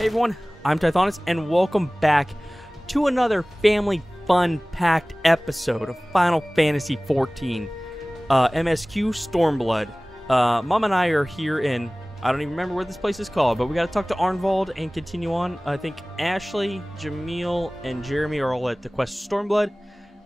Hey everyone, I'm Tythonis, and welcome back to another family fun-packed episode of Final Fantasy XIV. Uh, MSQ Stormblood. Uh, Mom and I are here in I don't even remember what this place is called, but we got to talk to Arenvald and continue on. I think Ashley, Jamil, and Jeremy are all at the quest Stormblood.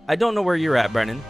I don't know where you're at, Brennan.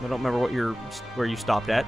I don't remember what you're where you stopped at.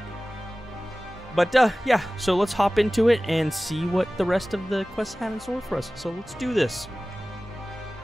But uh, yeah, so let's hop into it and see what the rest of the quests have in store for us. So let's do this.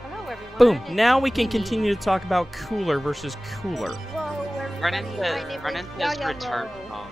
Hello, everyone. Boom. It's Now we can continue to talk about cooler versus cooler. Hello, everybody. Run into- run into his return phone.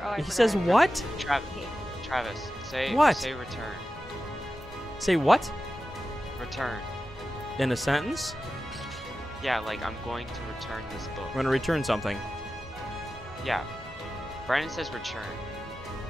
Oh, He says what? Travis, Travis, say What? Say return. Say what? Return. In a sentence? Yeah, like I'm going to return this book. I'm going to return something. Yeah. Brandon says return.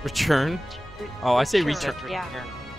Return? Oh, I say He return. Yeah.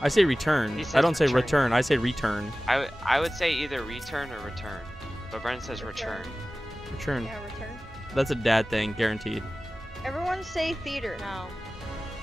I say return. I don't say return. return. I say return. I, w- I would say either return or return. But Brandon says return. Return. Yeah, return. That's a dad thing, guaranteed. Everyone say theater. No.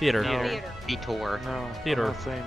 Theater. No. Theater. Detour. No, Theater. I'm not saying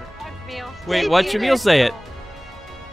Jamil. Wait, Say what? theater. Jamil say it.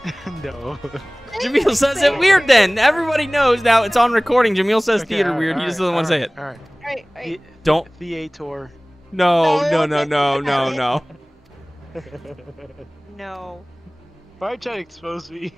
it. no. Jamil says it weird then. Everybody knows now it's on recording. Jamil says Okay, theater alright, weird. He just doesn't alright, want to say it. All right. Alright, alright. Don't. Theater. No, no, No, no, no, no, no. No. Why try to expose me?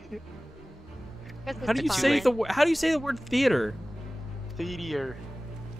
'Cause How do you say fine. the wo- How do you say the word theater? Theater.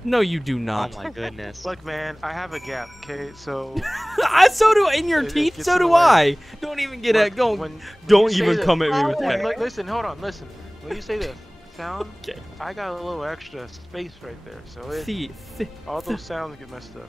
No, you do not. Oh my goodness. Look, man, I have a gap. Okay, so I so do in your It- it teeth. gets So do. I. Don't even get look, it. Don't. when- when don't even the- come at me oh with Oh, when- that. li- listen, hold on, listen. When you say this sound, Okay. I got a little extra space right there, so it, The, the, all those sounds get messed up.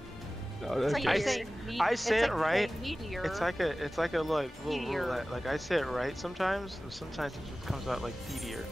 No, It's like okay. you're saying me- I say like it you're right. saying Meteor. It's like a, it's like a like little, Meteor. little like, like I say it right sometimes, and sometimes it just comes out like theater.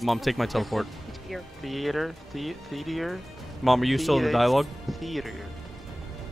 Mom, take my teleport. Meteor. Theater, the, theater, Mom, are you still in the dialogue? theater.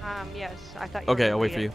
Um, yes. I thought you Okay, gonna I'll wait for you.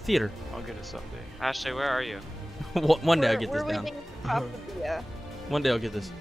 Theater. I'll get it someday. Ashley, where are you? One one day I'll get this down. reading One day I'll get this.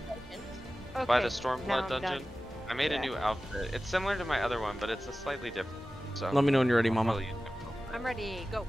Okay. By the now Stormblood dungeon? done. I made Yeah. a new outfit. It's similar to my other one, but it's a slightly different. So Let me know when you're ready, Mama. probably use it. I'm ready. Go.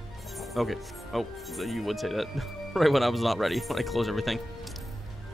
Okay. Oh, you would say that right when I was not ready. When I close everything.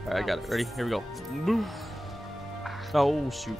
All right, I got it. Ready? Here we go. Boom. Oh shoot!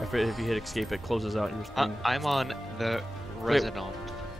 If, if you hit escape, it closes out your Uh. I'm on the Wait. Resonant.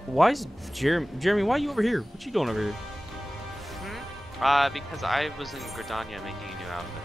Why is Jeremy? Jeremy, why are you over here? What you doing over here? Hmm? Uh, because I was in Gridania making a new outfit.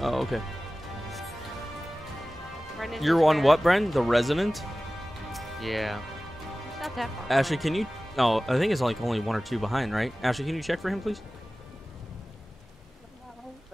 Oh, okay. Brendan You're on where? what, Bren? The Resident? Yeah. It's not that far. Ashley, can you? Oh, I think it's like only one or two behind, right? Ashley, can you check for him, please?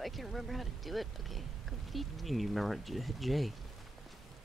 I can't remember how to do it. Okay. Complete. What you mean you remember J- Jay?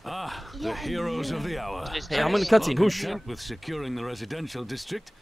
Ah, the Yeah, heroes of the hour. Hey, I'm in the Ashley. cutscene. Well Whoosh. With securing the residential district,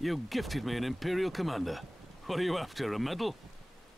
you gifted me an Imperial commander. What are you after, a medal?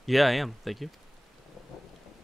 Yeah, I am. Thank you.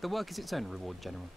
The work is its own reward, General.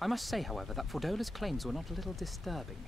I must say, however, that Fordola's claims were not a little disturbing.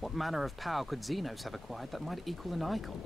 What manner of power could Zenos have acquired that might equal an icon?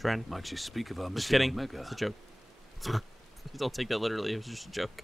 Tren. Might you speak of our Just kidding. Omega? It's a joke. Don't take that literally. It was just a joke.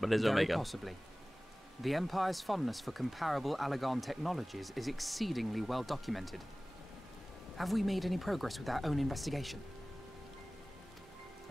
But it's Very Omega. possibly. The Empire's fondness for comparable Allagan technologies is exceedingly well documented. Have we made any progress with our own investigation?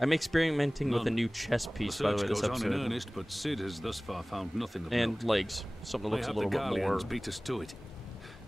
I'm experimenting with a new chess The piece, by the way, this goes on in earnest, but Cid has thus far found nothing of And note. legs. Something that looks a little the bit more. Beat us to it.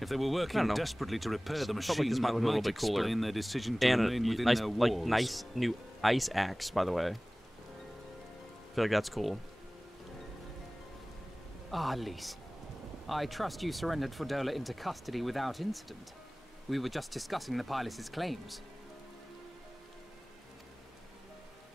If they were working desperately to repair the Felt machine, like this might that look a little bit cooler. explain their decision to And remain a within nice, their like, nice new ice axe, by the way. I feel like that's cool. Ah, Lyse. I trust you surrendered Fordola into custody without incident. We were just discussing the pilot's claims.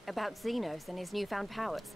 About Zenos and his newfound powers.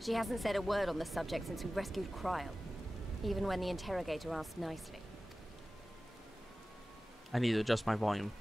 She hasn't said a word on the subject since we rescued Krile. Even when the interrogator asked nicely. I need to adjust my volume.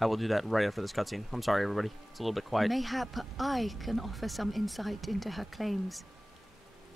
I will do that right after this cutscene. I'm sorry, everybody. It's a little bit quiet. Mayhap I can offer some insight into her claims,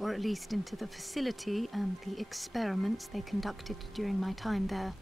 or at least into the facility and the experiments they conducted during my time there.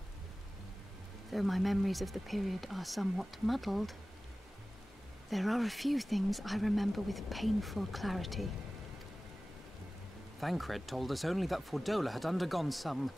Though my memories of the period are somewhat muddled, there are a few things I remember with painful clarity. Thancred told us only that Fordola had undergone some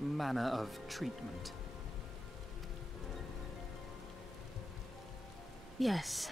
manner of treatment. Yes.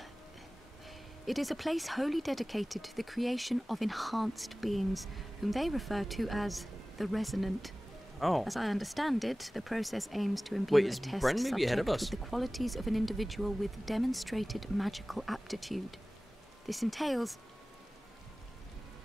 It is a place wholly dedicated to the creation of enhanced beings, whom they refer to as the Resonant. Oh. As I understand it, the process aims to imbue Wait, a test Bren maybe ahead of subject us? with the qualities of an individual with demonstrated magical aptitude. This entails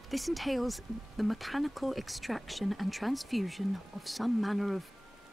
this entails the mechanical extraction and transfusion of some manner of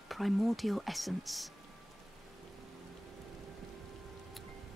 primordial essence.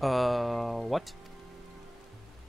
Uh, what?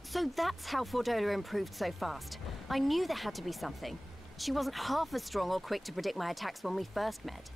So that's how Fordola improved so fast. I knew there had to be something. She wasn't half as strong or quick to predict my attacks when we first met.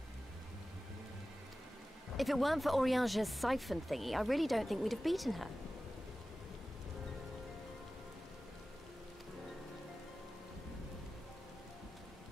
If it weren't for Urianger's siphon thingy, I really don't think we'd have beaten her.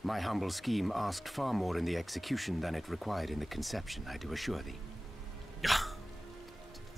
My humble scheme asked far more in the execution than it required in the conception, I do assure thee.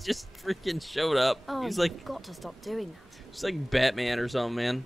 Just freaking showed up. Oh, He's like, got to stop doing that. it's like Batman or something, man.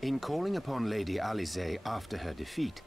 In calling upon Lady Alisaie after her defeat,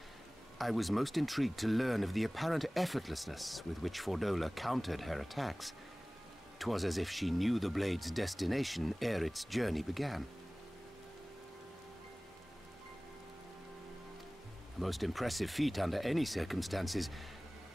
I was most intrigued to learn of the apparent effortlessness with which Fordola countered her attacks. 'Twas as if she knew the blade's destination ere its journey began. A most impressive feat under any circumstances,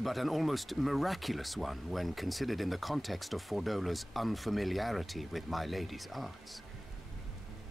but an almost miraculous one when considered in the context of Fordola's unfamiliarity with my lady's arts.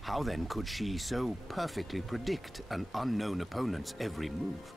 How then could she so perfectly predict an unknown opponent's every move?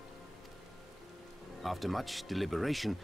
After much deliberation,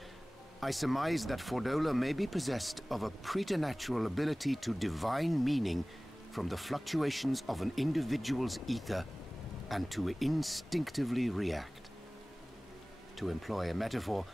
I surmised that Fordola may be possessed of a preternatural ability to divine meaning from the fluctuations of an individual's ether and to instinctively react. To employ a metaphor,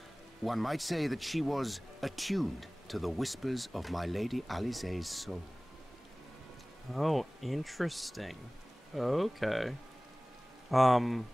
one might say that she was attuned to the whispers of my Lady Alisaie's soul. Oh, interesting. Okay. Um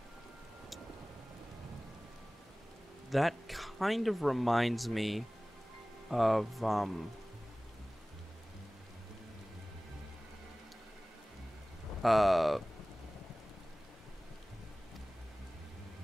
that kind of reminds me of um uh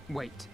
Wait,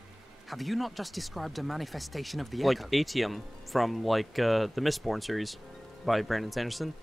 have you not just described a manifestation of the like echo? Atium from like uh the Mistborn series by Brandon Sanderson.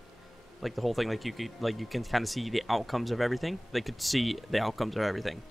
Like the whole thing like you could like you can kind of see the outcomes of everything. They could see the outcomes of everything.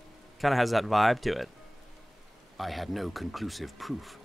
Kind of has that vibe to it. I had no conclusive proof.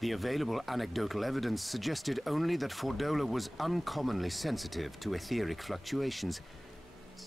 The available anecdotal evidence suggested only that Fordola was uncommonly sensitive to etheric fluctuations,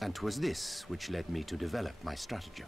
and 'twas this which led me to develop my stratagem.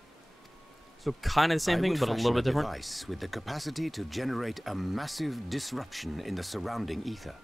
So kind of the same I thing, but a little bit different. device with the capacity to generate a massive disruption in the surrounding ether.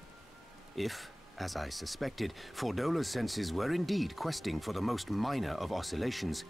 If, as I suspected, Fordola's senses were indeed questing for the most minor of oscillations,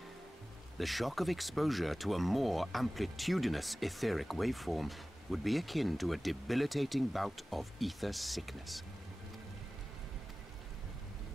the shock of exposure to a more amplitudinous etheric waveform would be akin to a debilitating bout of ether sickness.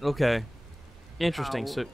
Okay. Interesting. How So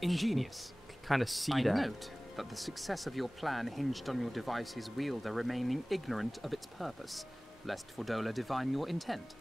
ingenious. kind of see I that. note that the success of your plan hinged on your device's wielder remaining ignorant of its purpose, lest Fordola divine your intent.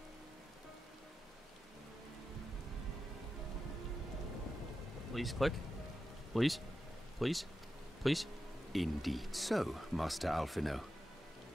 Please click. Please. Please. Please. Indeed so, Master Alphinaud.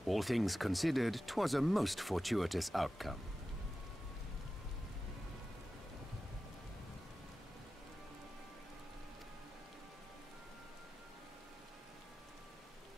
All things considered, 'twas a most fortuitous outcome.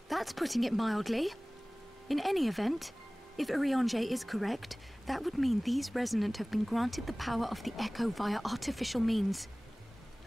That's putting it mildly. In any event, if Urianger is correct, that would mean these Resonant have been granted the power of the Echo via artificial means.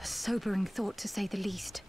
A sobering thought, to say the least.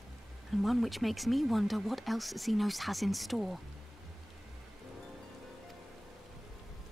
And one which makes me wonder what else Zenos has in store.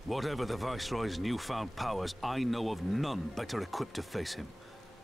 Whatever the Viceroy's newfound powers, I know of none better equipped to face him.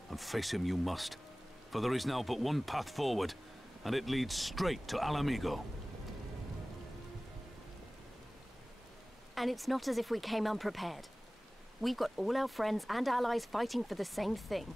And face him you must. For there is now but one path forward, and it leads straight to Ala Mhigo. And it's not as if we came unprepared. We've got all our friends and allies fighting for the same thing.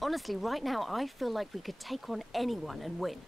Honestly, right now, I feel like we could take on anyone and win.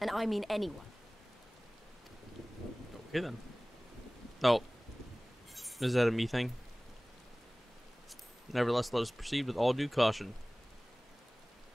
And I mean anyone. Okay then. Oh. Is that a me thing? Nevertheless, let us proceed with all due caution.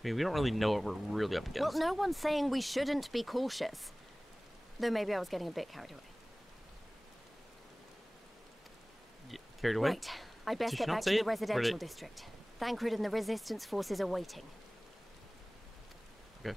I mean, we don't really know what we're really up against. Well, no one's saying we shouldn't be cautious. Though maybe I was getting a bit carried away. carried away. Right. I'd best Did get back to the residential did- district. Thancred and the resistance forces are waiting. Okay.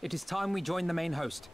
It is time we join the main host.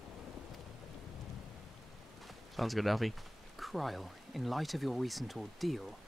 Sounds good, Alfie. Krile, in light of your recent ordeal,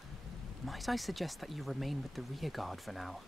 might I suggest that you remain with the rear guard for now?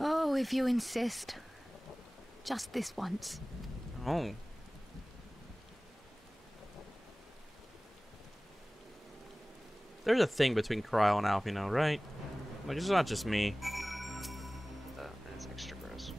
Oh, if you insist. Just this once. Oh. There's a thing between Krile and Alfie now, right? Like, it's not just me. Uh, it's extra gross.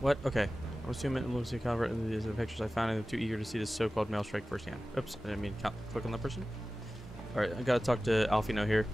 What? Okay. I'm assuming it looks like cover in these pictures I found. And I'm too eager to see this so-called mail strike firsthand. Oops, I didn't mean to co- click on that person. Alright, I gotta talk to Alphinaud here.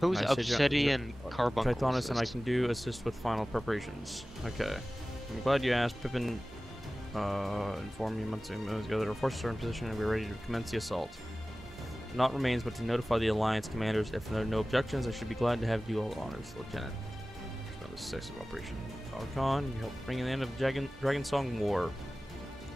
Who's I said you- Obsidian Carbuncle? Tythonis and I can do assist with final preparations. Okay. I'm glad you asked. Pipin uh, informed me months ago that our forces are in position and we're ready to commence the assault. Naught remains but to notify the Alliance commanders. If there are no objections, I should be glad to have you all honors, Lieutenant. The six of Operation Archon. You helped bring an end of Dragon, Dragon Song War.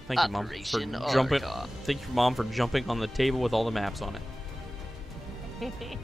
Thank you, Mom, for Operation jumping. Thank you, Mom, for jumping on the table with all the maps on it.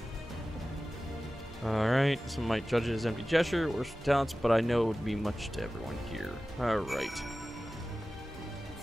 Alright, some might judge it as empty gesture or some talents, but I know it would be much to everyone here. Alright.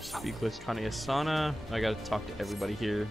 Speak with Asana. I gotta talk to everybody here.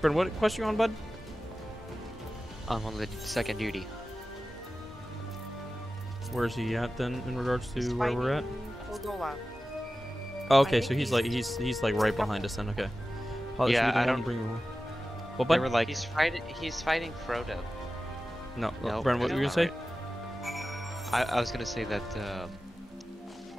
Brent, what quest you on, bud? I'm on the second duty. Where's he at then in regards to where we're at? Oh, okay, so he's he's- like he's he's like right behind us then. Okay. Oh, this Yeah, would be the I don't- Bring what, They bud? were like, He's fighting. He's fighting Frodo. no, No, Brent, what were you gonna say? I, I was gonna say that um,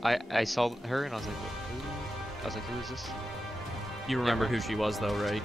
I I saw her and I was like, who? I was like, who is this? You remember who she was though, right?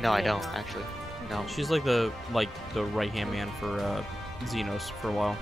No, I don't actually. No. She's like the like the right hand man for uh, Zenos for a while.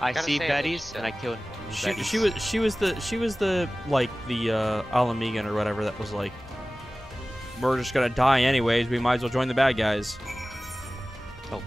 I Gotta see say, at Betty's and I killed. She, Betty's. she was she was the she was the like the uh Ala Mhigan or whatever that was like we're just gonna die anyways we might as well join the bad guys Okay.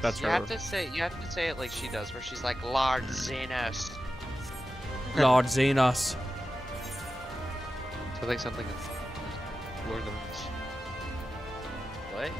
that's you her have to say. You have to say it like she does, where she's like Lord Zenos. Lord Zenos So like something of Lord of the Rings. What?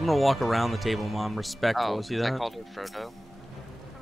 I'm gonna walk around the table mom respectful Oh, see 'cause I that called her Frodo.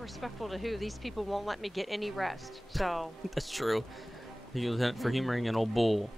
Respectful to who? These people won't let me get any rest. So that's true Thank you, Lieutenant, for mm-hmm. humoring an old bull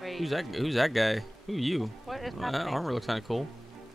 wait. who's that who's that guy who you What is Well, that happening? armor looks kind of cool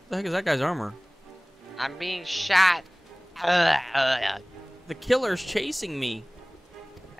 the heck is that guy's armor I'm being shot. the killer's chasing me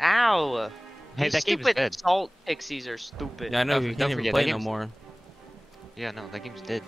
Ow. Hey, These that game's stupid dead. salt pixies are stupid. yeah I know Don't- you can't even play no more Yeah, no, that game's dead.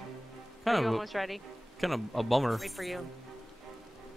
Kind you of almost ready? kind of a bummer Wait for you.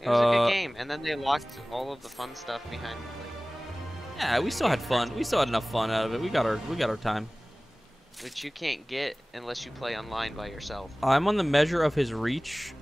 It was a Uh, good game, and then they locked all of the fun stuff behind. Like, yeah we still had fun we still had enough fun out of it we got our we got our time which you can't get unless you play online by yourself. I'm on the measure of his reach.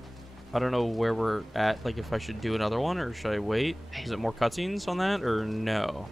I don't know where we're at. Like, if I should do another one or should I wait? Is it more cutscenes on that or no?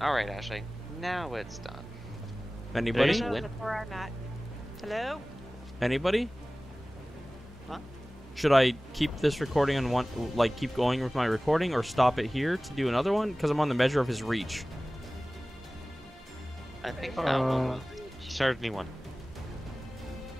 All right, Ashley. Now it's done. Anybody? Did Hello, win? The four-hour nut. Hello? Anybody? Huh? Should I keep this recording and want like keep going with my recording or stop it here to do another one? Because I'm on the measure of his reach. I think Uh, that one was. Start a new one.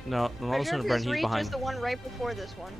No, I'm not listening to Brent. He's Reach behind. is the one right before this one.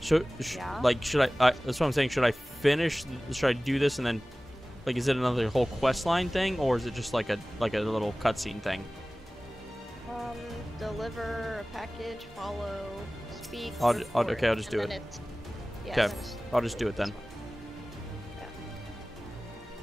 Should, sh- Yeah. like should I, I? That's what I'm saying. Should I finish? Should I do this and then, like, is it another whole quest line thing or is it just like a like a little cutscene thing? Deliver a package, follow, speak. I'll d- I'll- okay, I'll just do it. it's- Yeah, Okay. then I'll just do it then.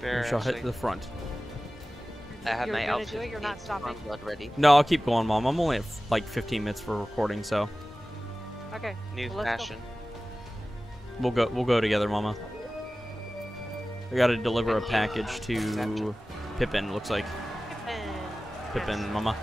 Fair, We shall hit the front. I have You're my gonna outfit do it, you're not stopping? Blood ready. No, I'll keep going, Mom. I'm only at like 15 minutes for recording, so Okay. New well, let's go. fashion. we'll go. We'll go together, Mama. I gotta deliver a package to Pipin. Looks like And Pipin, Mama.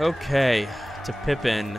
Okay, to Pipin.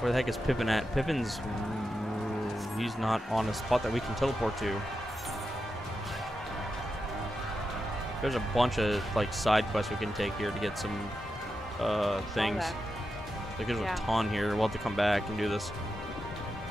Where the heck is Pipin at? Pipin's. He's not on a spot that we can teleport to. There's a bunch of like side quests we can take here to get some uh things. Like there's Yeah. a ton here. We'll have to come back and do this.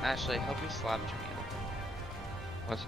Ashley, help me slap Jamil. What?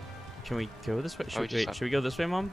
Can we go this way? Should, we we, wait, should we go this way, Mom?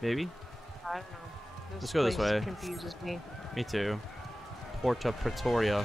Maybe? I don't know. This Let's go this place way. Confuses me. Me too. Porta Praetoria.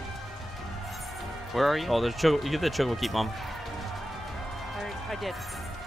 Where are you? Oh, there's choco. You get the choco keep, Mom. I, I did.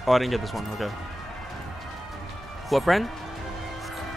Oh, I didn't get this one. Okay. What, Bren?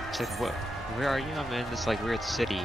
It's like, what? Where are you? I'm in this like weird city.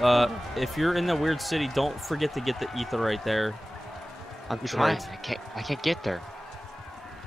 Uh, if you're in the weird city, don't forget to get the ether right there. I'm Ether trying. right. I can't. I can't get there.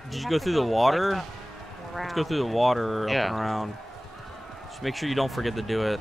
Did you, have go to through the water? up and Let's go through the around. water up Yeah. and around. Just make sure you don't forget to do it.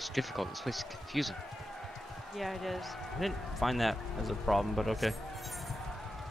It's difficult. This place is confusing. Yeah, it is. I didn't find that as a problem, but okay.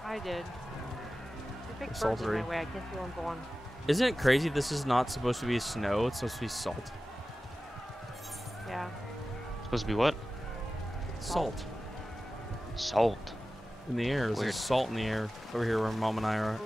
I did. The big The bird's in my saltery. way. I can't see where I'm going. Isn't it crazy? This is not supposed to be snow. It's supposed to be salt. Yeah. supposed to be what? Salt Salt. in the air. There's Weird. salt in the air over here where Mom and I are.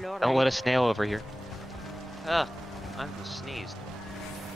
Don't let a snail over here. Ugh, ah, I'm sneezed.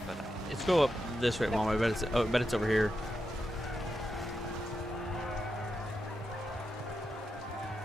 But Let's go up this way, Mom. I bet it's. Oh, I bet it's over here.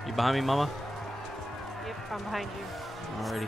You behind me, Mama? Yep, I'm behind you. Alrighty.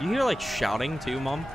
You hear like shouting too, Mom?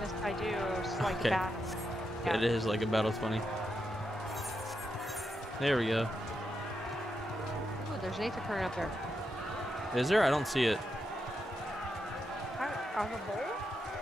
Yes, I do. It's like Okay. Yeah. It is like a battle funny. There we go. Ooh, there's an ether current up there. Is there? I don't see it. Right, on the bowl?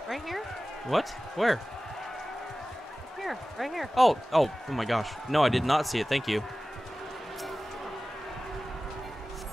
Right here? What? Where? Here, right here. Oh, oh, oh my gosh. No, I did not see it. Thank you.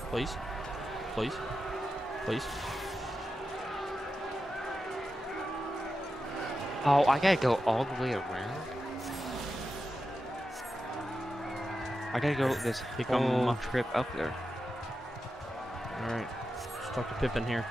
Please. Please. Please. Oh, I gotta go all the way around. I gotta go this Here whole trip up there. Alright. Let's talk to Pipin here.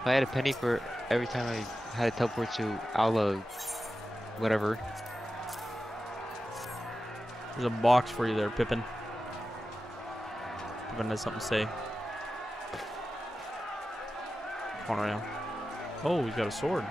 If I had a penny for every time I had to teleport to Aula, whatever. There's a box for you there, Pipin. Pipin has something to say. Come on around. Oh, he's got a sword.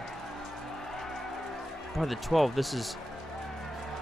By the 12, this is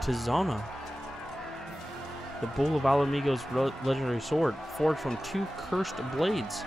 Tizona. The Bull of Ala Mhigo's legendary sword, forged from two cursed blades.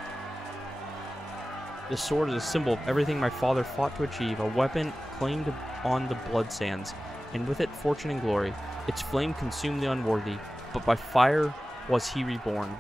This sword is a symbol of everything my father fought to achieve, a weapon claimed on the blood sands, and with it fortune and glory. Its flame consumed the unworthy, but by fire was he reborn.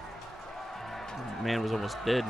Man was almost dead.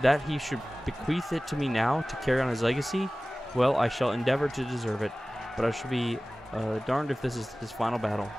That he should bequeath it to me now to carry on his legacy, well, I shall endeavor to deserve it, but I shall be uh, darned if this is his final battle.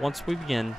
Once we begin,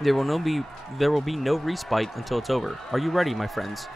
there will no be there will be no respite until it's over. Are you ready, my friends?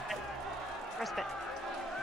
Respite.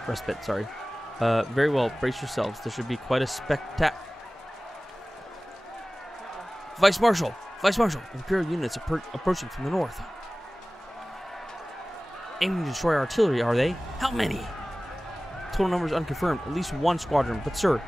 Respite, sorry. Uh, very well. Brace yourselves. This should be quite a spectac. Vice Marshal, Vice Marshal, Imperial units appro- approaching from the north. Aiming to destroy artillery, are they? How many? Total numbers unconfirmed. At least one squadron, but sir,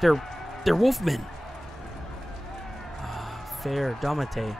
they're they're wolfmen. Damate.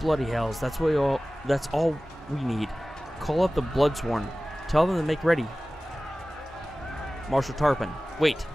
Bloody hells. That's what all. That's all we need. Call up the Bloodsworn. Tell them to make ready. Marshal Tarpon. Wait.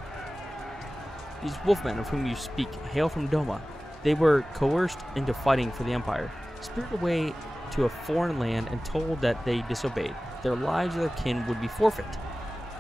These wolfmen of whom you speak hail from Doma. They were coerced into fighting for the Empire, spirited away to a foreign land and told that they disobeyed. Their lives or their kin would be forfeit.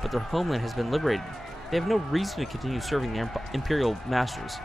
But their homeland has been liberated. They have no reason to continue serving their imp- imperial masters.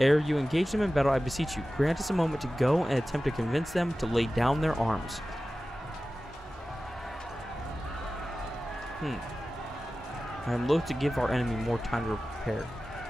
Ere you engage them in battle, I beseech you, grant us a moment to go and attempt to convince them to lay down their arms. Hmm. I am loath to give our enemy more time to prepare.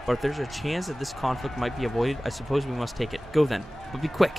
But if there's a chance that this conflict might be avoided, I suppose we must take it. Go then, but be quick.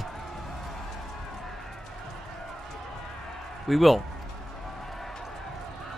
We will.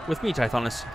With me, Tythonis.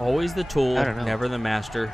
Always the tool, I don't know. never the master.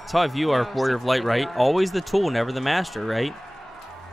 That's how I view our No, Warrior of Light, right? that. Always the tool, never the master, right?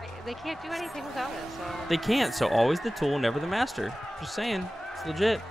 They- They can't do anything without it, so. They can't, so always the tool, never the master. Just saying. It's legit.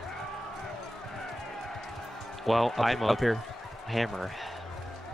Well, Up, I'm a up here. hammer.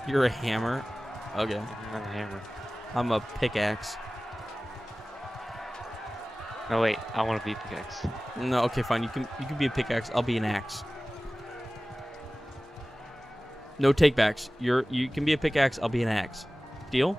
You're a hammer. Okay. I'm a hammer. I'm a pickaxe. No wait, I want to be pickaxe. No, okay, fine. You can you can be a pickaxe. I'll be an axe. No takebacks. You're you can be a pickaxe. I'll be an axe. Deal?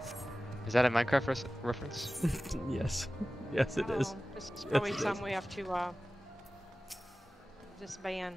Is that a Minecraft res- reference? yes. Yes, it is. Oh, This is Yes, probably it is. something we have to uh, disband.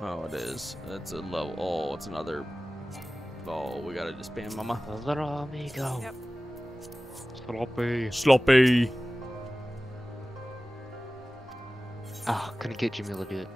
Oh, it is. It's a level. Oh, it's another. Oh, we gotta disband, Mama. A Little amigo. Yep. Sloppy. Sloppy. Oh, couldn't get Jamil to do it.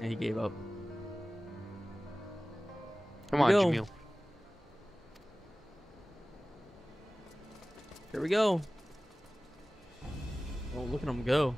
And he gave up. Come on, we go. Jamil. Here we go. Oh, look at him go.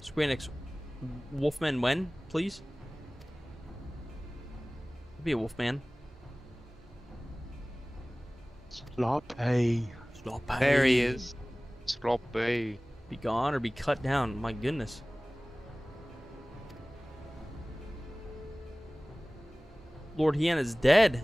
Square Enix, Wolfman when, please? Be a Wolfman. Sloppy. Sloppy. There he is. Sloppy. Be gone or be cut down. My goodness. Lord Hien is dead.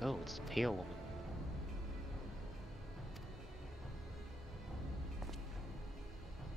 Oh, it's a pale woman.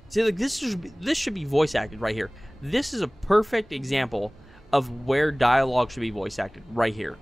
See, like this should be, this should be voice acted right here. This is a perfect example of where dialogue should be voice acted right here.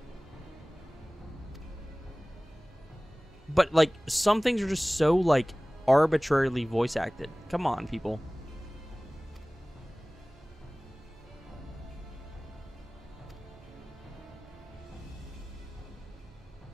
But like some things are just so like arbitrarily voice acted. Come on, people.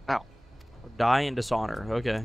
Ow. Die in dishonor. Okay.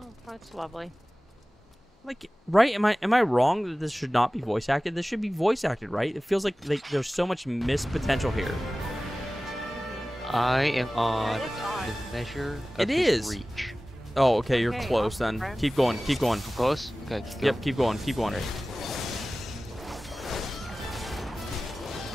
Oh, that's lovely. Like, right? Am I am I wrong that this should not be voice acted? This should be voice acted, right? It feels like like there's so much missed potential here. I am on it's the measure It of his is. reach. Oh, okay, you're Okay, close then. friend. Keep going, keep going. I'm close? Okay, keep Yep, keep going, keep going. It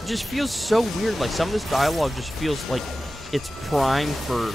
just feels so weird. Like some of this dialogue just feels like it's primed for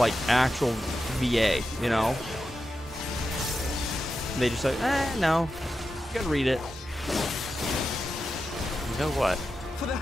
like actual VA, you know? They just like, eh, no. You gotta read it. You know what?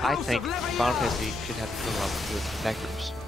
I think Final Fantasy should have to come up with backrooms.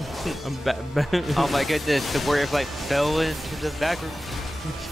I'm ba- ba- oh my goodness, the warrior of light fell into the backroom.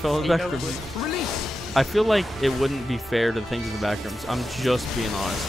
Fell in the back rooms. I feel like it wouldn't be fair to the things in the back rooms. I'm just being honest.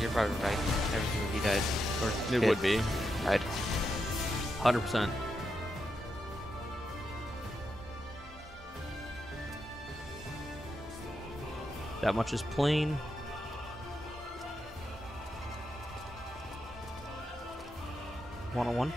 You're probably right. Everything would be dead. Or It hit. would be. Died. 100%. That much is plain. One on one.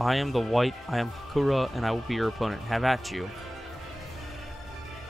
I am the white, I am Hakuro, and I will be your opponent. Have at you.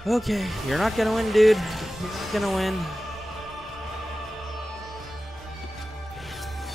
Okay, you're not gonna win, dude. You're not gonna win.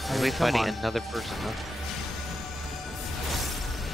Are we fighting on. another person, huh?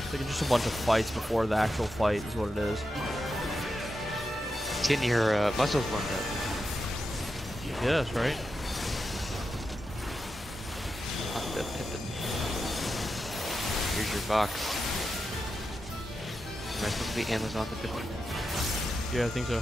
It's like just a bunch of fights before the actual fight is what it is. It's getting your uh, muscles warmed up. Yes, right? Your box. Am I supposed to be Amazon the Pippin? Yeah, I think so.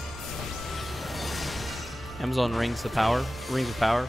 Amazon rings the power. Rings of power.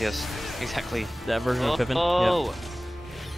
Yes, exactly. That version of Pippin. Oh,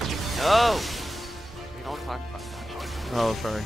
Yep. no! We don't talk about that. Oh, sorry.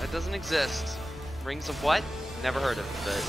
That doesn't exist. Rings of what? Never heard of it, but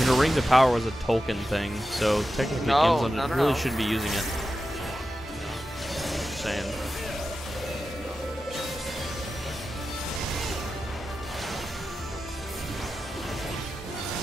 You know, rings of power was a Tolkien thing, so technically No, Amazon really shouldn't be using it.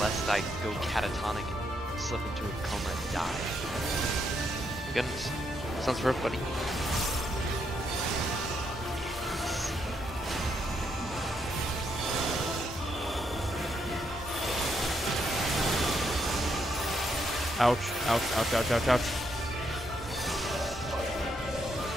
Lest I go catatonic and slip into a coma and die. Goodness. Sounds rough, buddy. Ouch! Ouch! Ouch! Ouch! Ouch! Ouch!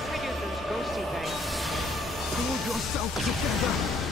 What I do those ghosty things? Hurt?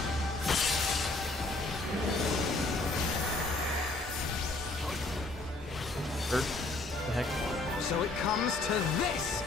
To this!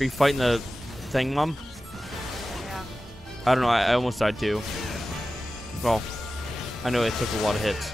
Are you fighting the thing, mom? Yeah. I don't know. I, I almost died too. Well, I know it took a lot of hits.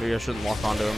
Maybe I shouldn't lock onto him.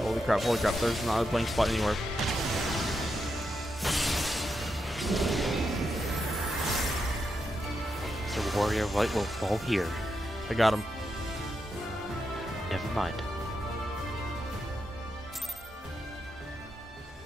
Holy crap, holy crap, there's not a blank spot anywhere. The warrior of light will fall here. I got him. Never mind.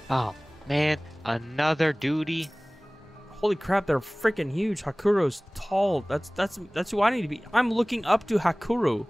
Oh man, another duty. Holy crap, they're freaking huge. Hakuro's tall. That's that's that's who I need to be. I'm looking up to Hakuro.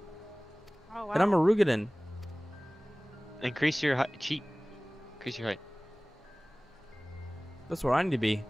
Oh wow. And I'm a Roegadyn. Increase your height. Cheat. Increase your height. That's where I need to be.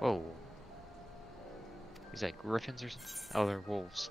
Whoa. Is that griffins or something? Oh, they're wolves.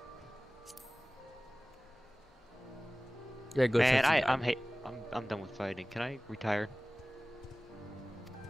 Yeah, good. Man, I, I'm, I'm I'm done with fighting. Can I retire?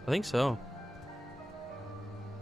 I think so.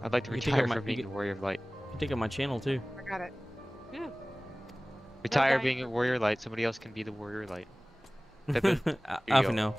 I'd like to You can take retire up my- from being a warrior of light. You can take on my channel too. I got it. Yeah. Retire being a warrior light. Somebody else can be the warrior light. Pipin. Al- Here you go. Alphinaud.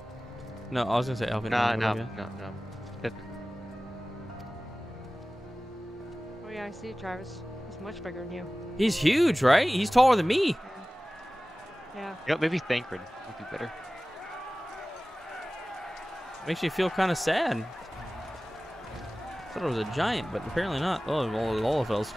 No, I was gonna say Alphinaud. Nah, whatever, no, no, no. Pipin. Oh yeah, I see Travis. He's much bigger than you. He's huge, right? He's taller than me. Yeah. You know, maybe Thancred would be better. Makes me feel kind of sad. Thought it was a giant, but apparently not. Oh, all Olafels.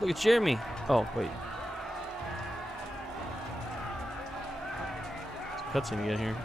Look at Jeremy. Oh, wait. Cutscene again here.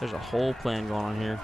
There's a whole plan going on here.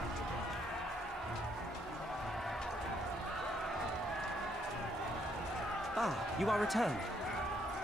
Ah, you are returned.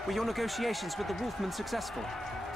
Were your negotiations with the Wolfman successful?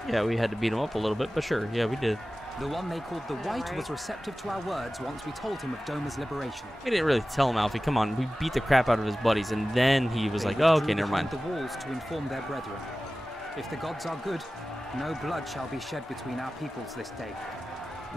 Yeah, we had to beat him up a little bit, but sure, yeah, we did. The one they called the White right. was receptive to our words once we told him of Doma's liberation. We didn't really tell him, Alfie. Come on, we beat the crap out of his buddies, and then he was They like, "Oh, withdrew okay, never mind." the walls to inform their brethren. If the gods are good, no blood shall be shed between our peoples this day.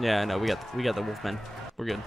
Yeah, no, we got the, we got the Wolfmen. We're good.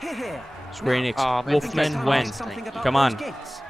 Here, here. Square Enix, Aw, man, Wolfmen when? to ask something about Come on. gates.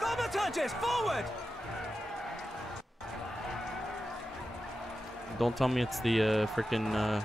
Thaumaturges, forward! Don't tell me it's the uh, freaking. Uh...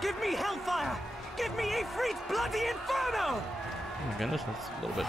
Give me hellfire! Give me Ifrit's bloody inferno! Oh my goodness, that's a little bit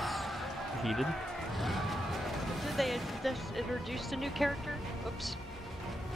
heated. Did they just introduce a new character? Oops.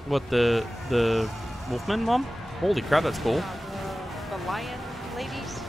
What the the Wolfman mom? Holy crap, that's cool. Uh, the, the lion ladies.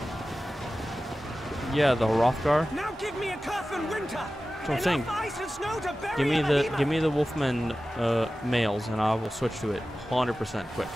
Yeah, the Hrothgar. Now give me a Curfin winter! That's what I'm saying. Enough ice and snow to bury Give me the behemoth! give me the Wolfman uh, males, and I will switch to it 100% quick.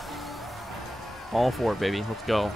All for it, baby. Let's go.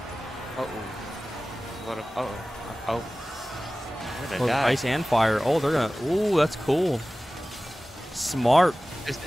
Uh oh. A lot of. Uh oh. Oh. I'm gonna Oh, die. ice and fire. Oh, they're gonna. Ooh, that's cool. Smart. Is,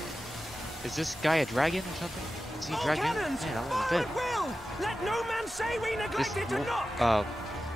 is this guy a dragon or something? Is he a All dragon? cannons! Man, I'm on Forward bed. will! Let no man say we This neglected to knock! uh,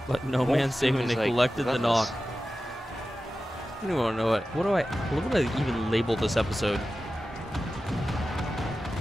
Let no man say dude when is, like, neglected the knock. I don't even know what. What do I? What would I even label this episode?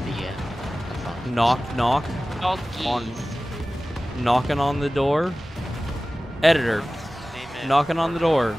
The end. That's Knock, knock, Doggies. on, knocking on the door. Editor, knocking on the door,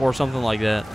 or something like that.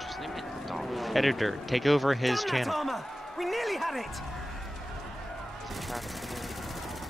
Just name it dog. Editor, take over his Damn channel. armor! We nearly had it!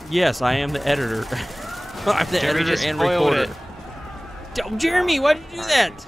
Yes, I am the editor. I'm the Jeremy editor just and spoiled recorder. it. Oh, Jeremy, why did you do that?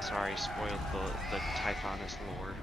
Sorry, spoiled the, the Typhonus lore.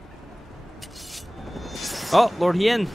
Oh, Lord Hien.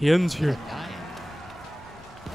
Hien's here.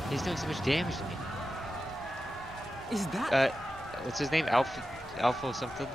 He's doing so much damage to me. Is that Uh, what's his name? Alpha, Alpha something?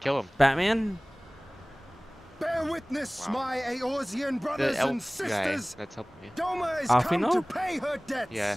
Kill him. Batman? Bear witness, my Eorzean The brothers and elf guy sisters. that's helping me. Doma is Alphinaud? come to pay her debts. Yeah.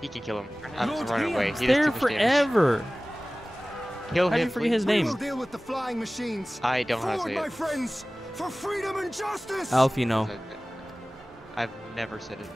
He can kill him. I'm Lord just running away. Hien. He does There too much damage. forever. Kill How'd him. you forget please. his We name? will deal with the flying machines. I don't know how to Forward, say my it. friends, for freedom and justice. Alfino. I've never said it.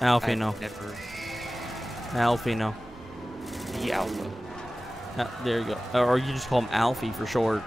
Alfino. I've Never. Alfino. The Alpha. Uh, there you go. Or you just call him Alfie for short.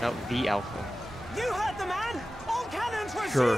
No, the Alpha. You heard the man! All cannons resume Sure.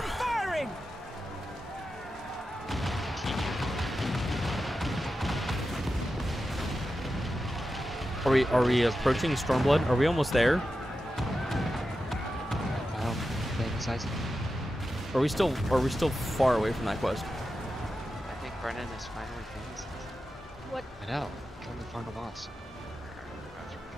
Are we are we approaching Stormblood? Are we almost there? Um, playing size. Are we still are we still far away from that quest? I think Brennan is finally famous. What? I know. Killing the final boss.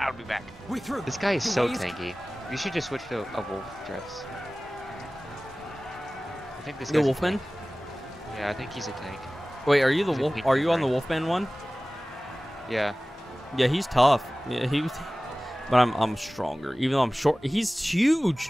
I'll be back. We through. This guy is The so tanky. You should just switch to a wolf dress. I think this The a Wolfman? Yeah, I think he's a tank. Wait, are you the wolf? Are you on the? Wolfman one? Yeah. Yeah, he's tough. Yeah, he. But I'm I'm stronger. Even though I'm short, he's huge.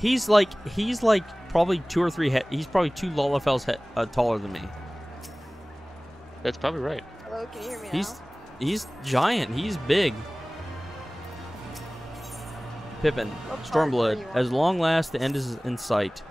He's like he's like probably two or three head. He's probably two Lalafells he, uh, taller than me. That's probably right. Hello, can you hear me He's now? he's giant. He's big. Pipin, What part are Stormblood. As long last, the end is in sight.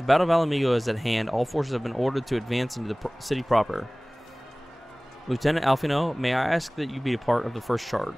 The Battle of Ala Mhigo is at hand. All forces have been ordered to advance into the city proper. Lieutenant Alphinaud, may I ask that you be a part of the first charge?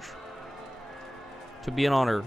To be an honor.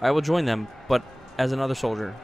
I will join them, but as another soldier.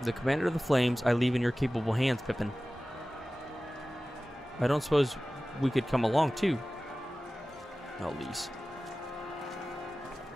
The commander of the flames I leave in your capable hands, Pipin. I don't suppose we could come along too. No, Lyse.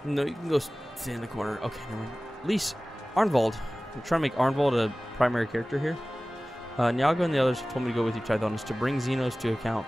No, you can go s- stay in the corner. Okay, never mind. Lyse, Arenvald. I'm trying to make Arenvald a primary character here. Uh, M'naago and the others have told me to go with you, Tythonis, to bring Zenos to account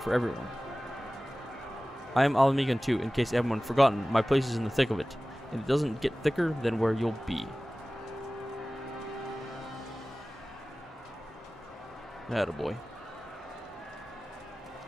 for everyone. I am Ala Mhigan too, in case everyone forgotten. My place is in the thick of it. If it doesn't get thicker than where you'll be. boy.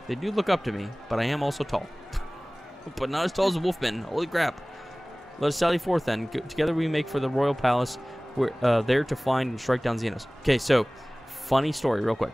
They do look up to me, but I am also tall. but not as tall as the Wolfman. Holy crap. Let us sally forth then. Together we make for the royal palace. We're uh, there to find and strike down Zenos. Okay, so, funny story, real quick.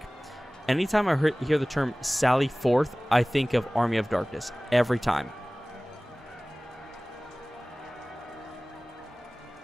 Anytime I hear, hear the term sally forth, I think of Army of Darkness. Every time.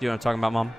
Do you know what I'm talking about, Mom?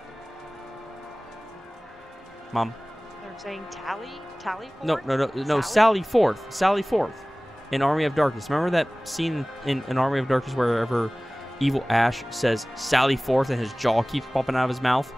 Mom? They're saying tally? Tally No, forth? no, no, no. Sally Forth. Sally Forth. In Army of Darkness. Remember that scene in an Army of Darkness wherever Evil Ash says Sally Forth and his jaw keeps popping out of his mouth?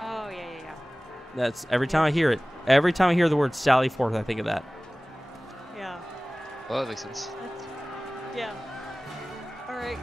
Oh, yeah, yeah, yeah. That's every time I hear it. Every time I hear the word Sally Forth, I think of that. Yeah. Well, that makes sense. That's, yeah. Alright.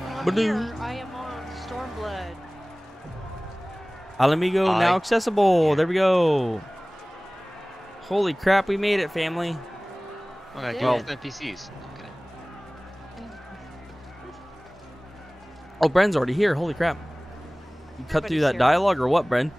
I'm here. I am on Stormblood. Ala Mhigo I- now accessible. There we go. Holy crap, we made it, family. Oh, I Yeah. do have NPCs. Okay. Oh, Bren's already here. Holy crap. You cut through that here. dialogue or what, Bren?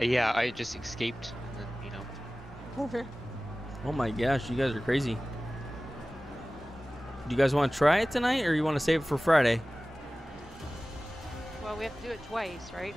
Uh, yeah, I just escaped, then, you know. Over. Oh my gosh, you guys are crazy. Do you guys want to try it tonight or you want to save it for Friday? well, we have to do it twice, right?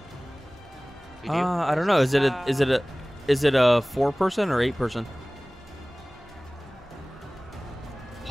Do? Uh, I don't know. Is it a is it a is it a four person or eight person?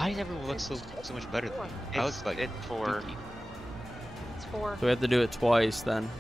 Why does everyone look so so much better than me? I It's, was like, it's for dookie. It's four. So we have to do it twice then.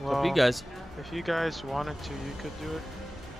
Well, up to you guys. if you guys wanted to, you could do it,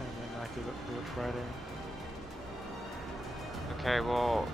and then I could do it Friday. Okay, well,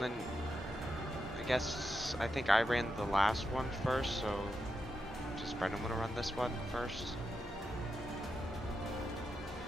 then I guess I think I ran the last one first, so does Brendan want to run this one first?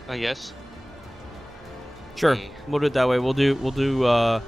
Oh, yes. Sure, Okay. we'll do it that way. We'll do we'll do uh,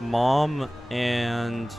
mom and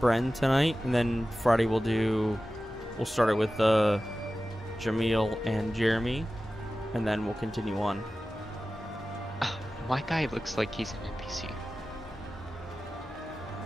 Bren tonight, and then Friday we'll do we'll start it with uh, Jamil and Jeremy, and then we'll continue on. My guy looks like he's an NPC.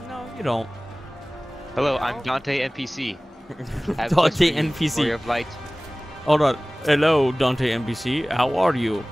No, you don't. Hello, No. I'm Dante NPC. I have a Dante quest for you, NPC. Warrior of Light. Hold on. Hello, Dante NPC. How are you?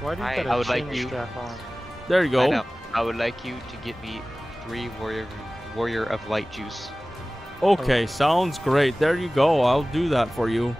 Why do you I- got a I would like you- strap on? There you I go. Know. I would like you to get me three Warrior Warrior of Light juice. Okay, sounds great. There you go. I'll do that for you.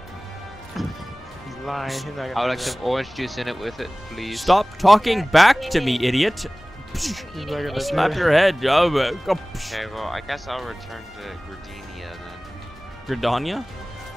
He's lying. He's not I would like some orange juice in it with it, please. Stop talking back to me, idiot. He's not gonna do Slap your head. Okay, well, I guess I'll return to Gardenia then. Gridania?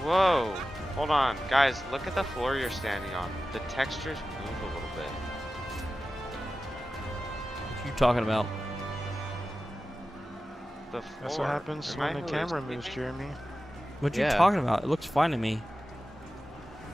Whoa! Hold on, guys. Look at the floor you're standing on. The textures move you talking about? The floor. That's what happens Am when the camera hallucinating? moves, Jeremy. What you talking about? It looks fine to me.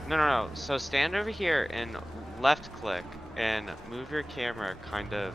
No, no, no. So stand over here and left click and move your camera kind of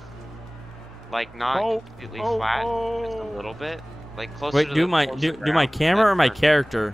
like not Oh, completely oh, flat, just a oh. little bit, like closer Wait, to do the, my do, the do my camera or my turn character?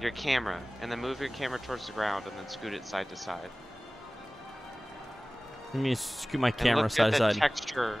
Your camera, and then move your camera towards the ground, and then scoot it side to side. Let me scoot my And camera look side at to the side. texture.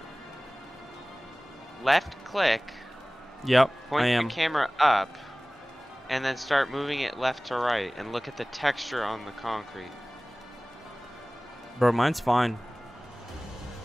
Left click, Yep, point I your am. camera up, and then start moving it left to right, and look at the texture on the concrete. Bro, mine's fine.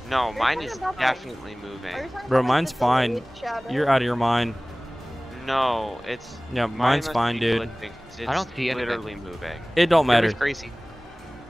No, you mine is about my- definitely moving. Are you talking Bro, mine's fine. You're out of your mind. No, it's Yeah, mine's must fine, dude. glitching, 'cause I don't it's see anything. literally moving. It don't matter. Jeremy's crazy.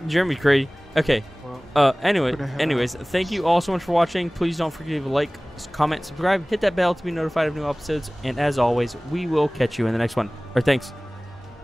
Jeremy crazy. Okay. Well, Uh, anyway, Gonna head anyways, thank you all so much for watching. Please don't forget to leave a like, comment, subscribe, hit that bell to be notified of new episodes. And as always, we will catch you in the next one. Or thanks.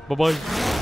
Bye bye.